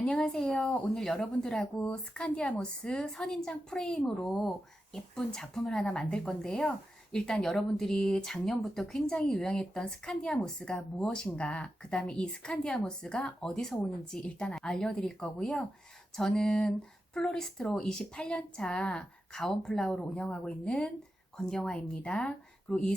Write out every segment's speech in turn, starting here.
안녕하세요. 오늘 여러분들하고 스칸디아모스 선인장 프레임으로 예쁜 작품을 하나 만들 건데요. 일단 여러분들이 작년부터 굉장히 유행했던 스칸디아모스가 무엇인가, 그 다음에 이 스칸디아모스가 어디서 오는지 일단 알려드릴 거고요. 저는 플로리스트로 28년차 가온플라워를 운영하고 있는 권경화입니다. 그리고 이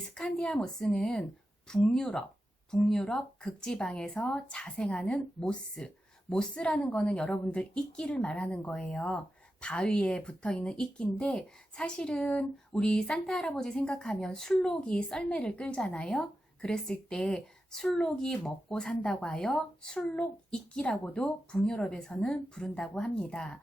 스칸디아모스는 북유럽, 북유럽 극지방에서 자생하는 모스, 모스라는 거는 여러분들 이끼를 말하는 거예요. 바위에 붙어 있는 이끼인데 사실은 우리 산타 할아버지 생각하면 술록이 썰매를 끌잖아요. 그랬을 때 술록이 먹고 산다고 하여 술록 이끼라고도 북유럽에서는 부른다고 합니다.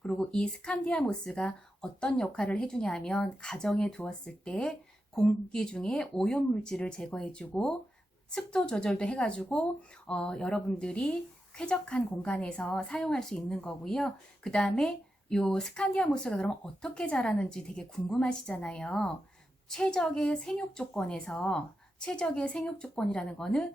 그리고 이 스칸디아모스가 어떤 역할을 해주냐 하면 가정에 두었을 때 공기 중에 오염물질을 제거해주고 습도 조절도 해가지고 어, 여러분들이 쾌적한 공간에서 사용할 수 있는 거고요. 그 다음에 요 스칸디아 모스가 그럼 어떻게 자라는지 되게 궁금하시잖아요. 최적의 생육 조건에서 최적의 생육 조건이라는 거는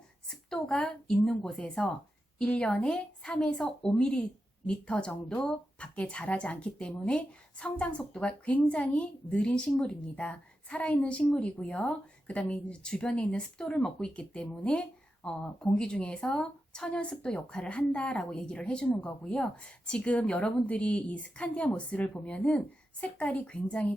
습도가 있는 곳에서 1년에 3에서 5mm 정도 밖에 자라지 않기 때문에 성장 속도가 굉장히 느린 식물입니다. 살아있는 식물이고요. 그 다음에 주변에 있는 습도를 먹고 있기 때문에 어, 공기 중에서 천연 습도 역할을 한다라고 얘기를 해주는 거고요. 지금 여러분들이 이 스칸디아 모스를 보면은 색깔이 굉장히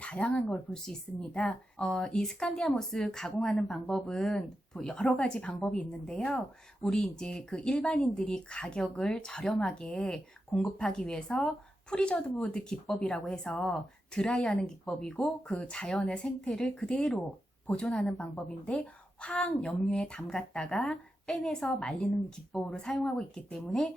다양한 걸 볼 수 있습니다. 어, 이 스칸디아 모스 가공하는 방법은 뭐 여러 가지 방법이 있는데요. 우리 이제 그 일반인들이 가격을 저렴하게 공급하기 위해서 프리저드보드 기법이라고 해서 드라이하는 기법이고 그 자연의 생태를 그대로 보존하는 방법인데 화학 염료에 담갔다가 빼내서 말리는 기법으로 사용하고 있기 때문에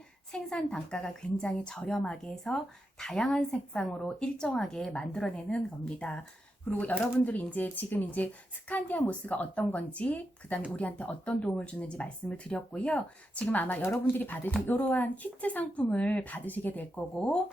생산 단가가 굉장히 저렴하게 해서 다양한 색상으로 일정하게 만들어내는 겁니다. 그리고 여러분들이 이제 지금 이제 스칸디아 모스가 어떤 건지 그 다음에 우리한테 어떤 도움을 주는지 말씀을 드렸고요. 지금 아마 여러분들이 받으신 이러한 키트 상품을 받으시게 될 거고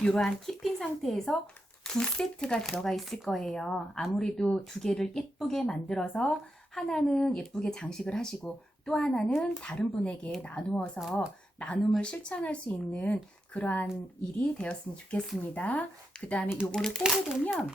이러한 키핀 상태에서 두 세트가 들어가 있을 거예요. 아무래도 두 개를 예쁘게 만들어서 하나는 예쁘게 장식을 하시고 또 하나는 다른 분에게 나누어서 나눔을 실천할 수 있는 그러한 일이 되었으면 좋겠습니다. 그 다음에 요거를 떼게 되면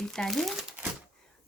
일단은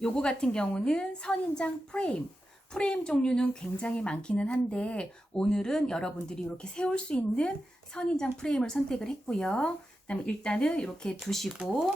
요거 같은 경우는 선인장 프레임. 프레임 종류는 굉장히 많기는 한데 오늘은 여러분들이 이렇게 세울 수 있는 선인장 프레임을 선택을 했고요. 그 다음에 일단은 이렇게 두시고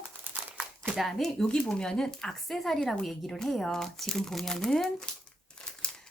그 다음에 여기 보면은 악세사리라고 얘기를 해요. 지금 보면은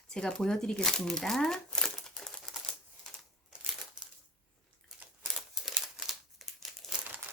제가 보여드리겠습니다.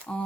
어,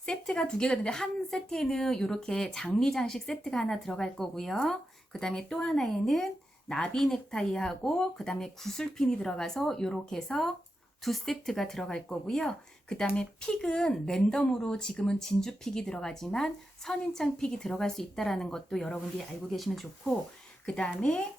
세트가 두 개가 있는데 한 세트에는 이렇게 장미 장식 세트가 하나 들어갈 거고요. 그 다음에 또 하나에는 나비 넥타이하고 그 다음에 구슬핀이 들어가서 이렇게 해서 두 세트가 들어갈 거고요. 그 다음에 픽은 랜덤으로 지금은 진주 픽이 들어가지만 선인장 픽이 들어갈 수 있다라는 것도 여러분들이 알고 계시면 좋고 그 다음에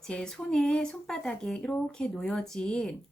제 손에 손바닥에 이렇게 놓여진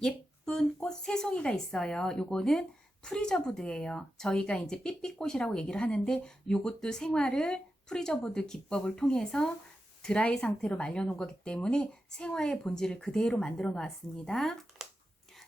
예쁜 꽃 세 송이가 있어요. 요거는 프리저보드예요. 저희가 이제 삐삐꽃이라고 얘기를 하는데 요것도 생화를 프리저보드 기법을 통해서 드라이 상태로 말려놓은 거기 때문에 생화의 본질을 그대로 만들어 놓았습니다.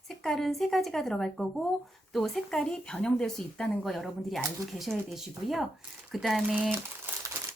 색깔은 세 가지가 들어갈 거고 또 색깔이 변형될 수 있다는 거 여러분들이 알고 계셔야 되시고요. 그 다음에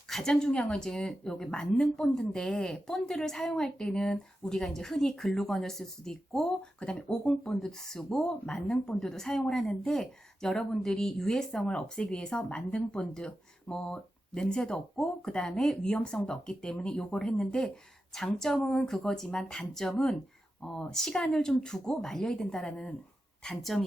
가장 중요한 건 이제 여기 만능 본드인데 본드를 사용할 때는 우리가 이제 흔히 글루건을 쓸 수도 있고 그 다음에 오공 본드도 쓰고 만능 본드도 사용을 하는데 여러분들이 유해성을 없애기 위해서 만능 본드 뭐 냄새도 없고 그 다음에 위험성도 없기 때문에 이걸 했는데 장점은 그거지만 단점은 어, 시간을 좀 두고 말려야 된다라는 단점이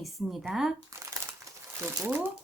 있습니다. 그리고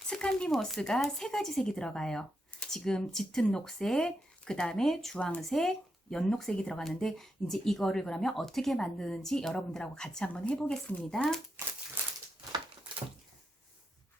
스칸디머스가 세 가지 색이 들어가요. 지금 짙은 녹색, 그 다음에 주황색, 연녹색이 들어가는데 이제 이거를 그러면 어떻게 만드는지 여러분들하고 같이 한번 해보겠습니다.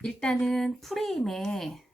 일단은 프레임에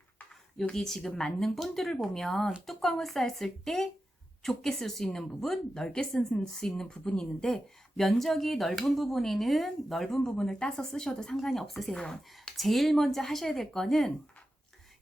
여기 지금 만능 본드를 보면 뚜껑을 쌌을 때 좁게 쓸 수 있는 부분, 넓게 쓸 수 있는 부분이 있는데 면적이 넓은 부분에는 넓은 부분을 따서 쓰셔도 상관이 없으세요. 제일 먼저 하셔야 될 거는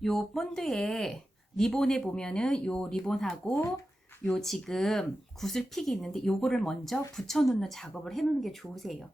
요 본드에 리본에 보면은 요 리본하고 요 지금 구슬픽이 있는데 요거를 먼저 붙여놓는 작업을 해놓는 게 좋으세요.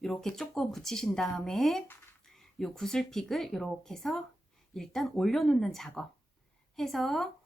이렇게 조금 붙이신 다음에 요 구슬픽을 이렇게 해서 일단 올려놓는 작업 해서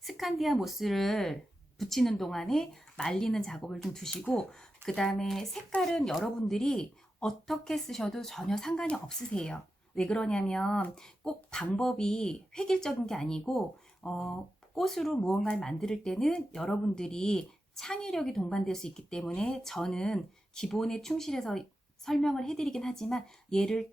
스칸디아 모스를 붙이는 동안에 말리는 작업을 좀 두시고 그 다음에 색깔은 여러분들이 어떻게 쓰셔도 전혀 상관이 없으세요. 왜 그러냐면 꼭 방법이 획일적인 게 아니고 어, 꽃으로 무언가를 만들 때는 여러분들이 창의력이 동반될 수 있기 때문에 저는 기본에 충실해서 설명을 해드리긴 하지만 얘를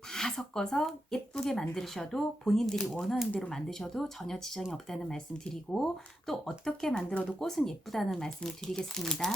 다 섞어서 예쁘게 만드셔도 본인들이 원하는 대로 만드셔도 전혀 지장이 없다는 말씀 드리고 또 어떻게 만들어도 꽃은 예쁘다는 말씀을 드리겠습니다.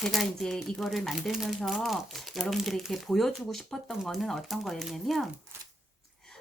제가 이제 이거를 만들면서 여러분들에게 보여주고 싶었던 거는 어떤 거였냐면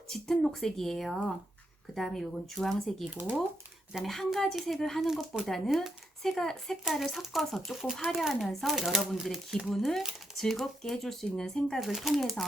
짙은 녹색이에요. 그 다음에 이건 주황색이고 그 다음에 한 가지 색을 하는 것보다는 색가, 색깔을 섞어서 조금 화려하면서 여러분들의 기분을 즐겁게 해줄 수 있는 생각을 통해서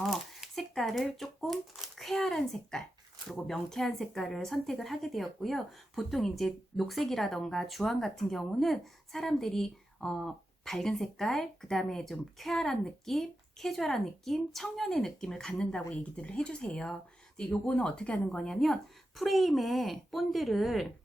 색깔을 조금 쾌활한 색깔 그리고 명쾌한 색깔을 선택을 하게 되었고요. 보통 이제 녹색이라던가 주황 같은 경우는 사람들이 어, 밝은 색깔, 그 다음에 좀 쾌활한 느낌, 캐주얼한 느낌, 청년의 느낌을 갖는다고 얘기들을 해주세요. 근데 요거는 어떻게 하는 거냐면 프레임에 본드를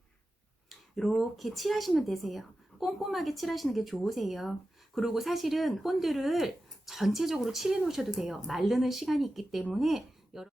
이렇게 칠하시면 되세요. 꼼꼼하게 칠하시는 게 좋으세요. 그리고 사실은 본드를 전체적으로 칠해 놓으셔도 돼요. 마르는 시간이 있기 때문에 여러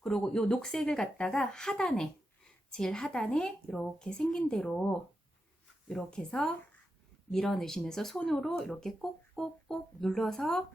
그리고 요 녹색을 갖다가 하단에 제일 하단에 이렇게 생긴 대로 이렇게 해서 밀어 넣으시면서 손으로 이렇게 꼭꼭꼭 눌러서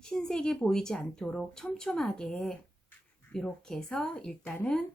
흰색이 보이지 않도록 촘촘하게 이렇게 해서 일단은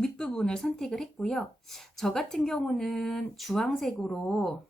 밑부분을 선택을 했고요. 저 같은 경우는 주황색으로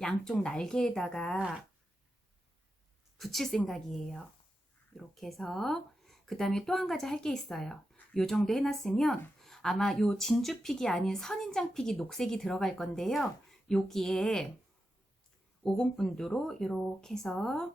양쪽 날개에다가 붙일 생각이에요. 이렇게 해서 그 다음에 또 한 가지 할 게 있어요. 요 정도 해놨으면 아마 요 진주 픽이 아닌 선인장 픽이 녹색이 들어갈 건데요. 여기에 50분도로 이렇게 해서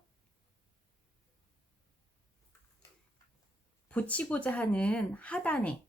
붙이고자 하는 하단에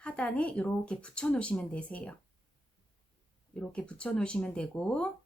하단에 이렇게 붙여 놓으시면 되세요. 이렇게 붙여 놓으시면 되고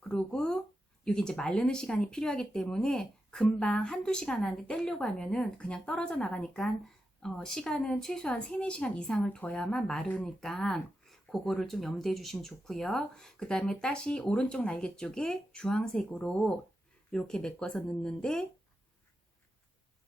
그리고 여기 이제 마르는 시간이 필요하기 때문에 금방 한두 시간 안에 떼려고 하면은 그냥 떨어져 나가니까 어, 시간은 최소한 3, 4시간 이상을 둬야만 마르니까 그거를 좀 염두해 주시면 좋고요. 그 다음에 다시 오른쪽 날개 쪽에 주황색으로 이렇게 메꿔서 넣는데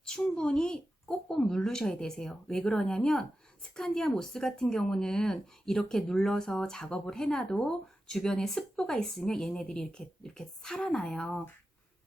충분히 꼭꼭 누르셔야 되세요. 왜 그러냐면 스칸디아 모스 같은 경우는 이렇게 눌러서 작업을 해놔도 주변에 습도가 있으면 얘네들이 이렇게 이렇게 살아나요.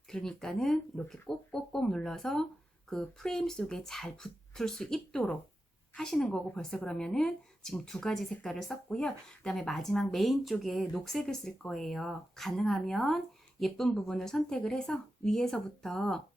그러니까는 이렇게 꼭꼭꼭 눌러서 그 프레임 속에 잘 붙을 수 있도록 하시는 거고 벌써 그러면은 지금 두 가지 색깔을 썼고요. 그 다음에 마지막 메인 쪽에 녹색을 쓸 거예요. 가능하면 예쁜 부분을 선택을 해서 위에서부터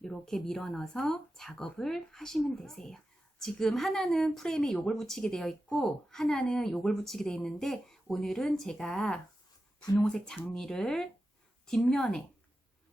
이렇게 밀어 넣어서 작업을 하시면 되세요. 지금 하나는 프레임에 요걸 붙이게 되어 있고 하나는 요걸 붙이게 되어 있는데 오늘은 제가 분홍색 장미를 뒷면에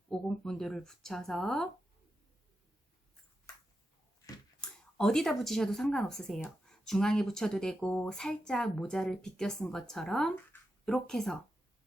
50분도를 붙여서 어디다 붙이셔도 상관없으세요. 중앙에 붙여도 되고 살짝 모자를 비껴 쓴 것처럼 이렇게 해서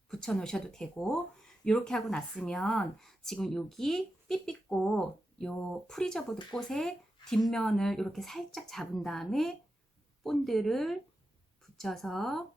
붙여 놓으셔도 되고 이렇게 하고 났으면 지금 여기 삐삐꽃 요 프리저보드 꽃의 뒷면을 이렇게 살짝 잡은 다음에 본드를 붙여서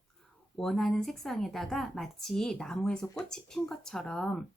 원하는 색상에다가 마치 나무에서 꽃이 핀 것처럼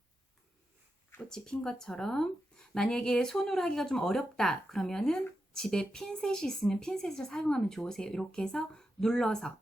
꽃이 핀 것처럼 만약에 손으로 하기가 좀 어렵다 그러면은 집에 핀셋이 있으면 핀셋을 사용하면 좋으세요. 이렇게 해서 눌러서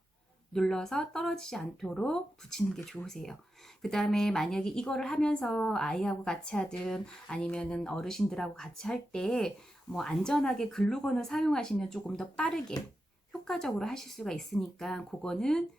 눌러서 떨어지지 않도록 붙이는 게 좋으세요 그 다음에 만약에 이거를 하면서 아이하고 같이 하든 아니면은 어르신들하고 같이 할 때 뭐 안전하게 글루건을 사용하시면 조금 더 빠르게 효과적으로 하실 수가 있으니까 그거는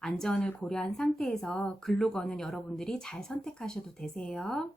안전을 고려한 상태에서 글루건은 여러분들이 잘 선택하셔도 되세요.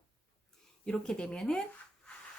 이렇게 되면은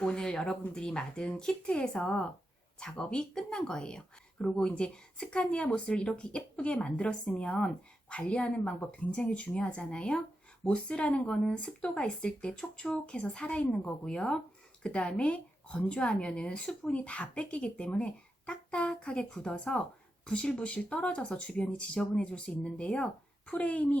오늘 여러분들이 만든 키트에서 작업이 끝난 거예요. 그리고 이제 스칸디아 모스를 이렇게 예쁘게 만들었으면 관리하는 방법 굉장히 중요하잖아요. 모스라는 거는 습도가 있을 때 촉촉해서 살아있는 거고요. 그 다음에 건조하면은 수분이 다 뺏기기 때문에 딱딱하게 굳어서 부실부실 떨어져서 주변이 지저분해질 수 있는데요. 프레임이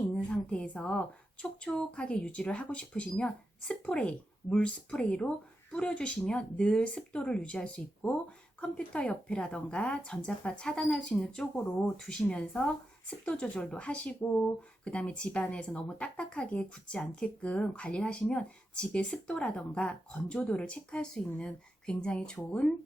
있는 상태에서 촉촉하게 유지를 하고 싶으시면 스프레이, 물 스프레이로 뿌려주시면 늘 습도를 유지할 수 있고 컴퓨터 옆이라던가 전자파 차단할 수 있는 쪽으로 두시면서 습도 조절도 하시고 그 다음에 집안에서 너무 딱딱하게 굳지 않게끔 관리를 하시면 집의 습도라던가 건조도를 체크할 수 있는 굉장히 좋은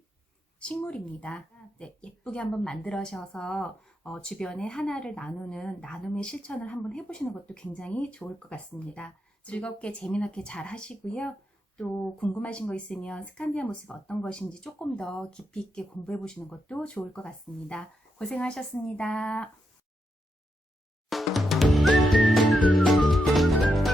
식물입니다. 네, 예쁘게 한번 만들어셔서 어, 주변에 하나를 나누는 나눔의 실천을 한번 해보시는 것도 굉장히 좋을 것 같습니다. 즐겁게 재미나게 잘 하시고요. 또 궁금하신 거 있으면 스칸디아모스가 어떤 것인지 조금 더 깊이 있게 공부해 보시는 것도 좋을 것 같습니다. 고생하셨습니다.